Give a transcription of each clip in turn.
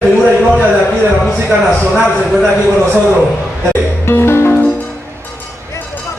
figura y gloria de aquí de la música nacional se encuentra aquí con nosotros.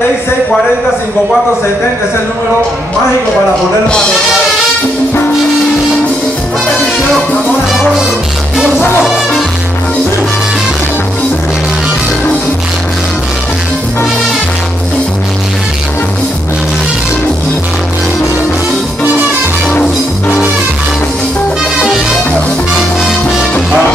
6640-5470 es el número mágico para ponerlo a tocar.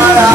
cara,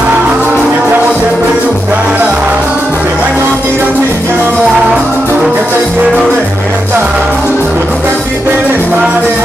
estamos siempre en tu cara. Te gano mirando mi amor, porque te quiero de verdad. Yo nunca a ti te dejaré,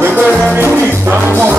porque tú mi lindo amor.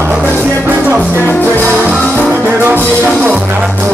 Amor de siempre por siempre, me quedo mirando con alto.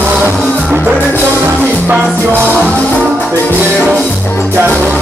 Y tú eres toda mi pasión, te quiero, te.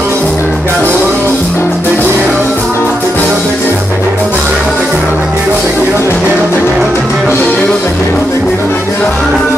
Yeah.